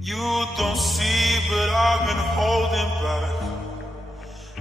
You don't see, but I've been holding back.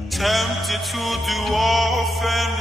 Tempted to do all,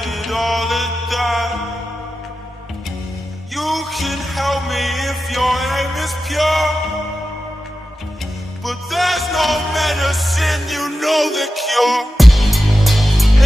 it all of that. You can help me if your aim is pure. But there's no medicine, you know the cure.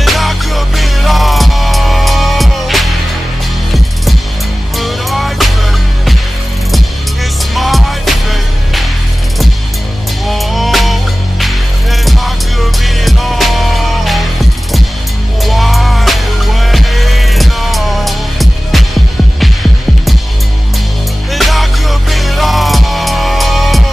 And I could be lost.